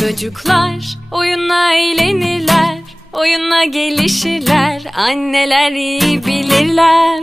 Çocuklar oyunla eğlenirler, oyunla gelişirler. Anneler iyi bilirler.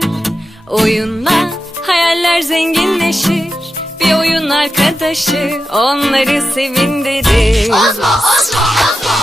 Oyunla hayaller zenginleşir. Bir oyun arkadaşı onları sevindirir. Ozmo, Ozmo,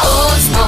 Ozmo.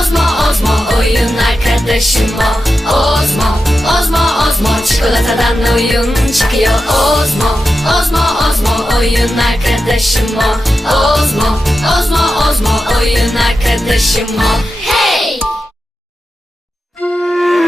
Ozmo, Ozmo, Ozmo. Oyun arkadaşım o. Ozmo, Ozmo, Ozmo. Çikolatadan oyun çıkıyor. Ozmo, Ozmo, Ozmo. Oyun arkadaşım o. Ozmo, Ozmo, Ozmo. Oyun arkadaşım o. Hey!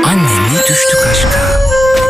Annemle düştük aşka.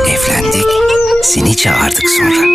Evlendik. Seni çağırdık sonra.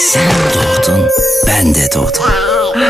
Sen doğdun, ben de doğdum.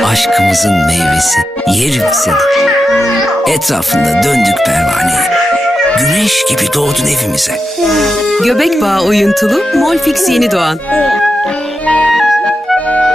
Aşkımızın meyvesi. Yerim seni. Etrafında döndük pervaneye. Güneş gibi doğdun evimize. Göbek bağı oyuntulu Molfix yeni doğan.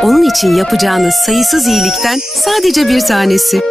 Onun için yapacağınız sayısız iyilikten sadece bir tanesi.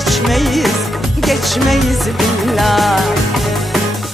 Vazgeçmeyiz geçmeyiz billah.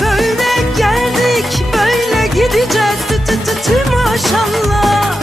Böyle geldik böyle gideceğiz tü tü tü tü maşallah.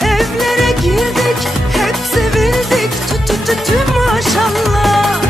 Evlere girdik hep sevildik tü tü tü tü maşallah.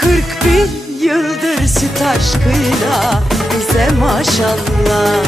41 yıldır süt aşkıyla bize maşallah.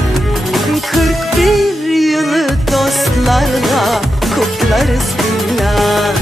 41 yılı dostlarla kutlarız billah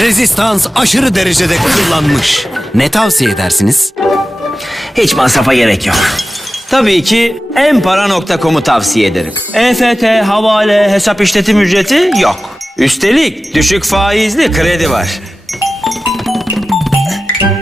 Rezistans aşırı derecede kullanmış. Ne tavsiye edersiniz? Hiç masrafa gerek yok. Tabii ki empara.com'u tavsiye ederim. EFT, havale, hesap işletim ücreti yok. Üstelik düşük faizli kredi var.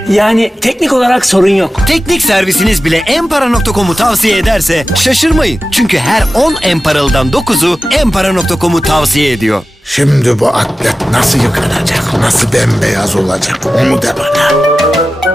Yani teknik olarak sorun yok. Teknik servisiniz bile empara.com'u tavsiye ederse şaşırmayın. Çünkü her 10 emparalıdan 9'u empara.com'u tavsiye ediyor. Şimdi bu atlet nasıl yıkanacak, nasıl bembeyaz olacak onu de bana.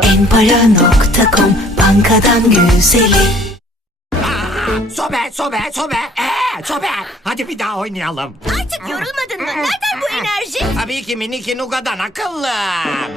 Enpara.com bankadan güzeli Sobe, sobe, sobe. Ee, sobe. Hadi bir daha oynayalım. Artık yorulmadın mı? Nereden bu enerji? Tabii ki Miniki Nuga'dan akıllım.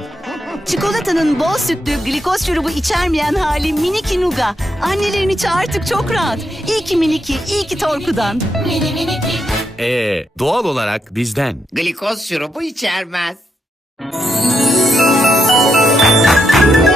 Çikolatanın bol sütlü glikoz şurubu içermeyen hali Miniki Nuga. Annelerin içi artık çok rahat. İyi ki Miniki, iyi ki Torku'dan. Mini mini Ee, doğal olarak bizden. Glikoz şurubu içermez.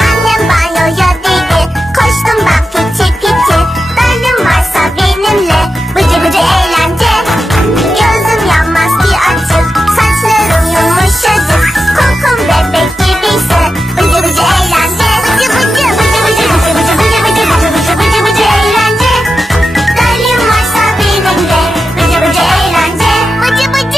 Annem banyoya dedi Koştum ben piti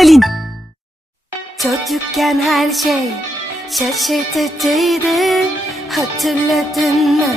Dalin. Çocukken her şey şaşırtıcıydı. Hatırladın mı?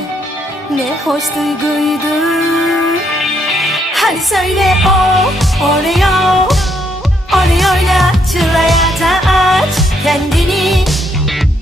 Ne hoş duyguydu. Hadi söyle o Oreo Oreo'yla çılaya aç kendini.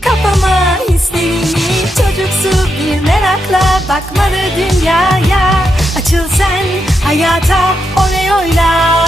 Kafama hislerini Çocuksu bir merakla Bakmalı dünyaya. Açıl sen hayata Oreo'yla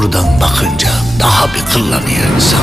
Buradan bakınca daha bir kıllanıyor insan.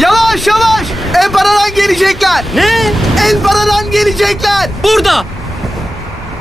Yavaş yavaş Empara'dan gelecekler Ne? Empara'dan gelecekler Burada.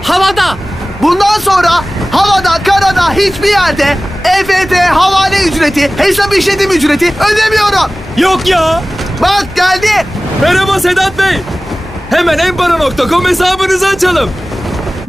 Havada. Bundan sonra havada, karada, hiçbir yerde EFT, havale ücreti, hesap işletim ücreti ödemiyorum. Yok ya. Bak geldi. Merhaba Sedat Bey. Hemen empara.com hesabınızı açalım.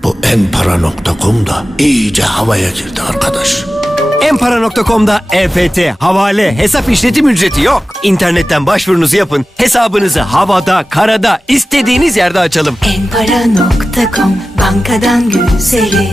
Bu enpara.com da iyice havaya girdi arkadaş. Empara.com'da EFT, havale, hesap işletim ücreti yok. İnternetten başvurunuzu yapın. Hesabınızı havada, karada, istediğiniz yerde açalım. Enpara.com bankadan güzeli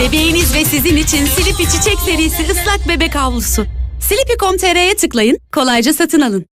Ve sizin için Silipi Çiçek serisi ıslak bebek havlusu. Silipi.com.tr'ye tıklayın, kolayca satın alın.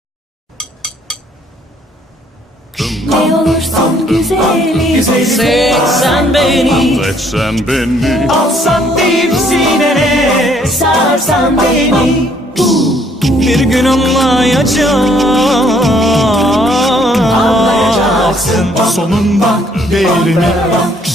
Ne olursun güzelim Sen beni. Sen beni. Alsan deyip sinene. Sarsan beni. Bir gün anlayacaksın Sonunda değerini.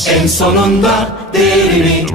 En sonunda değerini.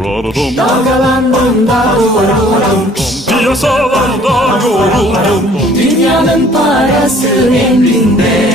Dalgalandığında vuruldum Piyasalarda yoruldum. Dünyanın parası emrinde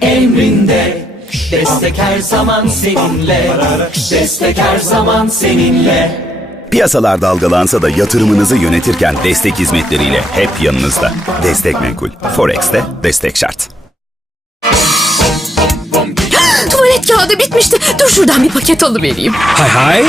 Emrinde. Destek her zaman seninle. Destek her zaman seninle. Piyasalar dalgalansa da yatırımınızı yönetirken destek hizmetleriyle hep yanınızda. Destek Menkul. Forex'te destek şart. Kağıdı bitmişti. Dur şuradan bir paket alıvereyim. Hay hay.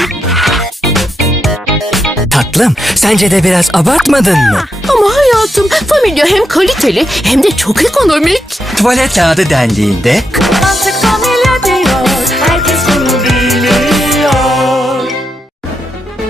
Tatlım, sence de biraz abartmadın mı? Ama hayatım familya hem kaliteli hem de çok ekonomik. Tuvalet kağıdı dendiğinde Artık familya diyor Herkes bunu biliyor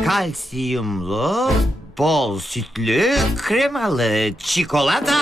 Kalsiyumlu, bol sütlü, kremalı çikolata.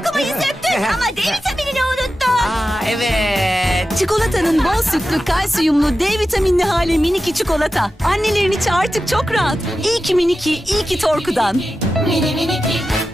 Okumayı söktük ama D vitaminini unuttun. Aa, evet. Çikolatanın bol sütlü, kalsiyumlu, D vitaminli hali Miniki çikolata. Annelerin içi artık çok rahat. İyi ki Miniki, iyi ki Torku'dan.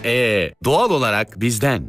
Ee, doğal olarak bizden.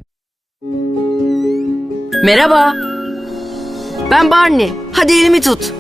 Merhaba. Ben Barney. Hadi elimi tut.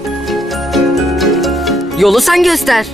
Yolu sen göster.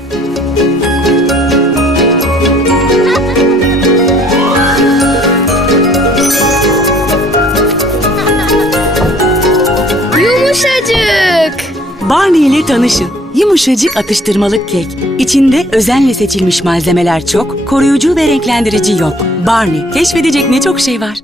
Tanışın. Yumuşacık atıştırmalık kek. İçinde özenle seçilmiş malzemeler çok, koruyucu ve renklendirici yok. Barney, keşfedecek ne çok şey var.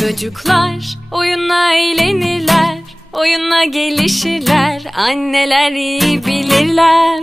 Çocuklar oyunla eğlenirler Oyunla gelişirler Anneler iyi bilirler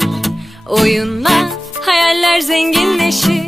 Oyunla hayaller zenginleşir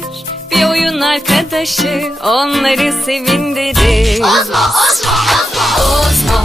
Bir oyun arkadaşı onları sevindirir Ozmo, Ozmo, Ozmo, Ozmo,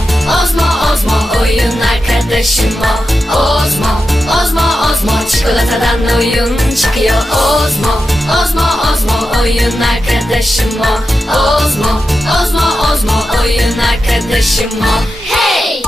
Ozmo, Ozmo, oyun arkadaşım o. Ozmo, Ozmo, Ozmo, çikolatadan oyun çıkıyor. Ozmo, Ozmo, Ozmo, oyun arkadaşım o. Ozmo, Ozmo, Ozmo, oyun arkadaşım o. Hey!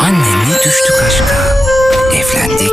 Annemle düştük aşka. Evlendik.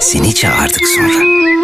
Seni çağırdık sonra.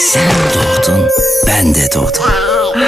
Sen doğdun, ben de doğdum.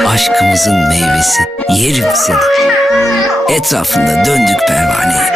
Aşkımızın meyvesi. Yerim seni. Etrafında döndük pervaneye.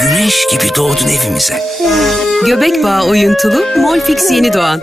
Güneş gibi doğdun evimize. Göbek bağı oyuntulu Molfix yeni doğan.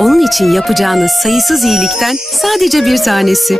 Onun için yapacağınız sayısız iyilikten sadece bir tanesi.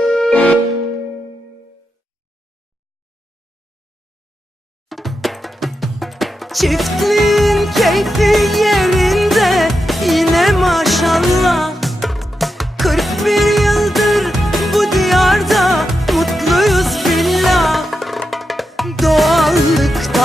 Çiftliğin keyfi yerinde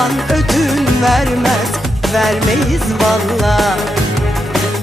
Doğallıktan ödün vermez vermeyiz valla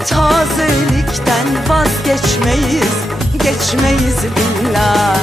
Tazelikten vazgeçmeyiz geçmeyiz billah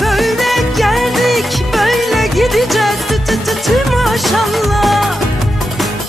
Böyle geldik böyle gideceğiz tü tü tü tü maşallah.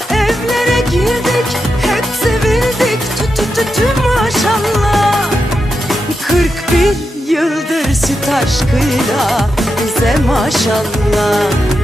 Evlere girdik hep sevildik tü tü tü tü maşallah. 41 yıldır süt aşkıyla bize maşallah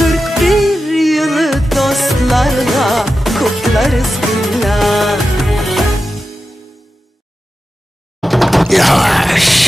41 yılı dostlarla kutlarız billah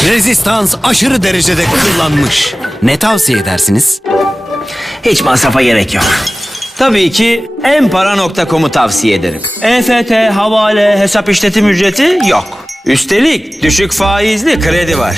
Rezistans aşırı derecede kıllanmış. Ne tavsiye edersiniz? Hiç masrafa gerek yok. Tabii ki enpara.com'u tavsiye ederim. EFT, havale, hesap işletim ücreti yok. Üstelik düşük faizli kredi var.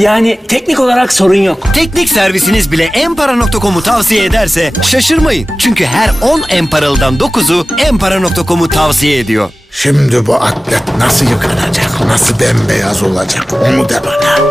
Yani teknik olarak sorun yok. Teknik servisiniz bile empara.com'u tavsiye ederse şaşırmayın. Çünkü her 10 emparalıdan 9'u empara.com'u tavsiye ediyor. Şimdi bu atlet nasıl yıkanacak? Nasıl bembeyaz olacak? Onu de bana.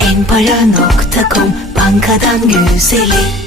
Enpara.com bankadan güzeli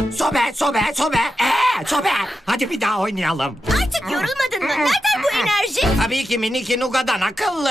Sobe sobe, sobe. Ee, sobe. Hadi bir daha oynayalım. Artık yorulmadın mı? Nereden bu enerji? Tabii ki Miniki Nuga'dan akıllı.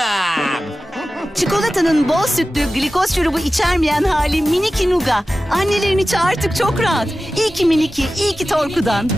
Çikolatanın bol sütlü glikoz şurubu içermeyen hali Miniki Nuga. Annelerin içi artık çok rahat. İyi ki Miniki, iyi ki Torku'dan.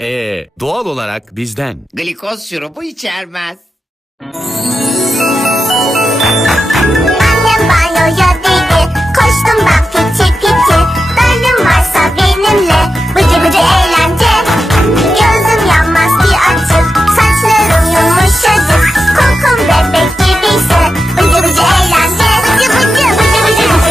Ee, doğal olarak bizden. Glikoz şurubu içermez.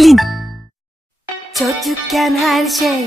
Dalin. Çocukken her şey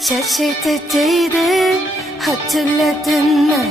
şaşırtıcıydı. Hatırladın mı?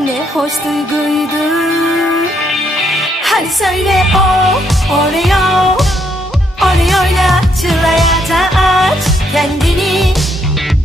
Ne hoş duyguydu. Hadi söyle o Oreo Oreo'yla çılaya aç Kendini.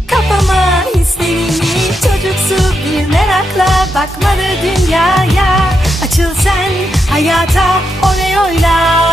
Kafama hislerini. Çocuksu bir merakla Bakmalı dünyaya. Açıl sen hayata Oreo'yla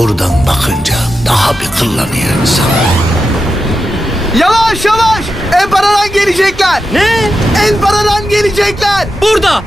Buradan bakınca daha bir kıllanıyor insan. Yavaş yavaş. Empara'dan gelecekler. Ne? Empara'dan gelecekler. Burada.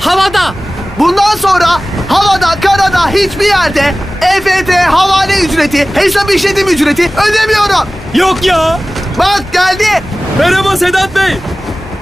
Havada. Bundan sonra havada, karada, hiçbir yerde EFT havale ücreti, hesap işletim ücreti ödemiyorum. Yok ya. Bak geldi. Merhaba Sedat Bey.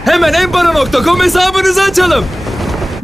Hemen enpara.com hesabınızı açalım.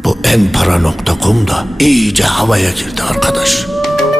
Bu enpara.com da iyice havaya girdi arkadaş.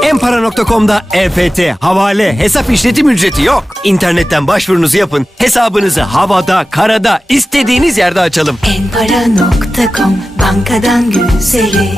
Empara.com'da EFT, havale, hesap işletim ücreti yok. İnternetten başvurunuzu yapın. Hesabınızı havada, karada, istediğiniz yerde açalım. Enpara.com bankadan güzeli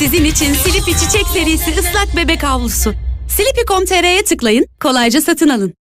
sizin için Silipi Çiçek serisi ıslak bebek havlusu. Silipi.com.tr'ye tıklayın, kolayca satın alın.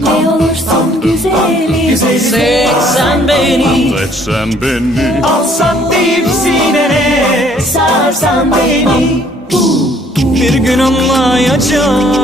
Ne olursun güzelim Seçsen beni Seçsen beni Alsan bir sinene Sarsan beni Bir gün anlayacağım.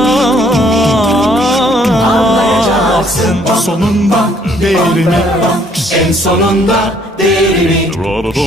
Anlayacaksın Sonunda değerini En sonunda değerini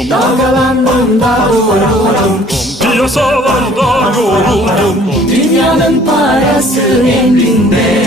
Dalgalandığında uğradım Piyasalarda yoruldum Dünyanın parası emrinde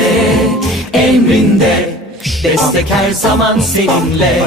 Emrinde Destek her zaman seninle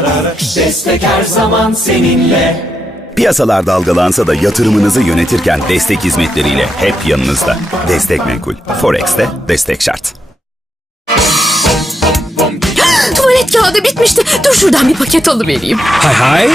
Destek her zaman seninle Piyasalar dalgalansa da yatırımınızı yönetirken destek hizmetleriyle hep yanınızda. Destek Menkul. Forex'te destek şart. Tuvalet kağıdı bitmişti. Dur şuradan bir paket alıvereyim. Hay hay.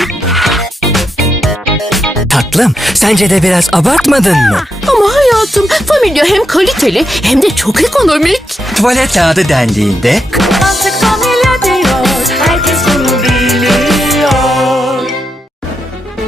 Tatlım, sence de biraz abartmadın mı? Ama hayatım familya hem kaliteli hem de çok ekonomik. Tuvalet kağıdı dendiğinde Artık familya diyor Herkes bunu biliyor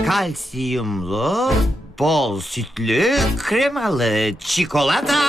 Kalsiyumlu, bol sütlü, kremalı çikolata.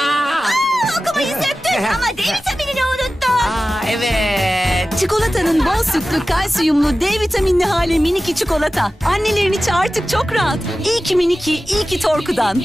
Okumayı söktün ama D vitaminini unuttun. Aa, evet. Çikolatanın bol sütlü, kalsiyumlu, D vitaminli hali Miniki çikolata. Annelerin içi artık çok rahat. İyi ki Miniki, iyi ki Torku'dan.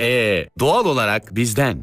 Ee, doğal olarak bizden.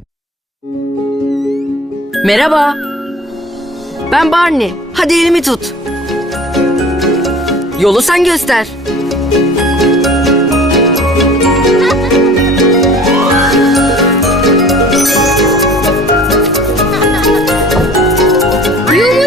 Merhaba. Ben Barney. Hadi elimi tut. Yolu sen göster.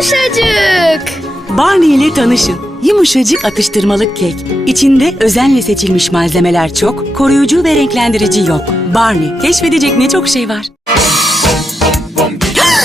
Yumuşacık. Barney ile tanışın. Yumuşacık atıştırmalık kek. İçinde özenle seçilmiş malzemeler çok, koruyucu ve renklendirici yok. Barney, keşfedecek ne çok şey var.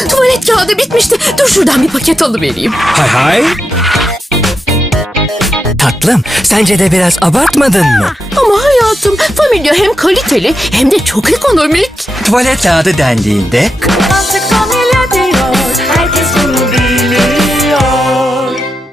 Tuvalet kağıdı bitmişti. Dur şuradan bir paket alıvereyim. hay hay. Tatlım, sence de biraz abartmadın mı? Ama hayatım Familya hem kaliteli hem de çok ekonomik. Tuvalet kağıdı dendiğinde...